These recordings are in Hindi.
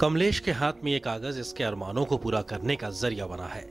कमलेश के हाथ में ये कागज़ इसके अरमानों को पूरा करने का ज़रिया बना है।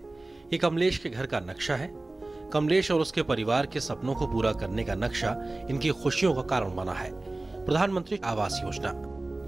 ये कमलेश के घर का नक्शा है। कमलेश और उसके परिवार के सपनों को पूरा करने का नक्शा इनकी खुशियों का कारण बना है। प्रधानमंत्री आवास योजना,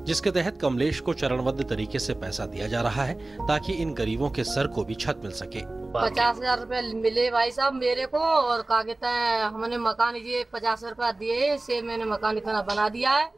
जिसके तहत कमलेश को चरणबद्ध तरीके से पैसा दिया जा रहा है ताकि इन गरीबों के सर को भी छत मिल सके। पचास हज़ार रूपए मिले भाई साहब मेरे को और क्या कहते हैं, हमने मकान ये पचास रुपया दिए से मैंने मकान इतना बना दिया है।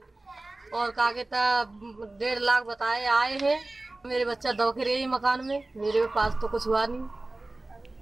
और क्या कहते हैं डेढ़ लाख बताए आए हैं। मेरे बच्चा दौख रही मकान में। मेरे पास तो कुछ हुआ नहीं।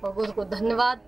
और उसको धन्यवाद।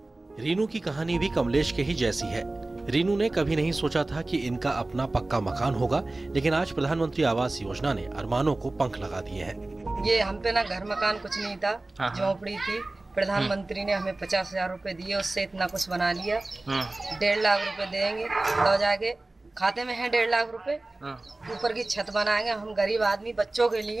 रीनू की कहानी भी कमलेश के ही जैसी है। रीनू ने कभी नहीं सोचा था कि इनका अपना पक्का मकान होगा लेकिन आज प्रधानमंत्री आवास योजना ने अरमानों को पंख लगा दिए हैं। ये हम पे ना घर मकान कुछ नहीं था हाँ, हाँ। झोपड़ी थी। प्रधानमंत्री ने हमें पचास हज़ार रूपए दिए उससे इतना कुछ बना लिया। हाँ, डेढ़ लाख रुपए देंगे तो जाके खाते में है डेढ़ लाख रुपए। हाँ। ऊपर की छत बनाएँगे। हम गरीब आदमी बच्चों के लिए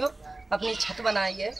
अपनी छत बनाई है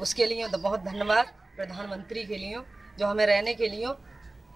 उसके लिए तो बहुत धन्यवाद प्रधानमंत्री के लिए जो हमें रहने के लिए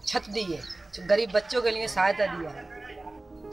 छत दी है जो गरीब बच्चों के लिए सहायता दिया है।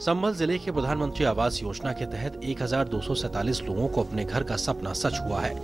संभल ज़िले के प्रधानमंत्री आवास योजना के तहत 1247 लोगों को अपने घर का सपना सच हुआ है।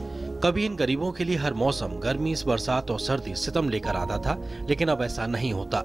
कभी इन गरीबों के लिए हर मौसम गर्मी बरसात और सर्दी सितम लेकर आता था लेकिन अब ऐसा नहीं होता।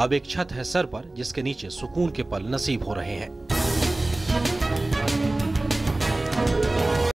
अब एक छत है सर पर, जिसके नीचे सुकून के पल नसीब हो रहे हैं।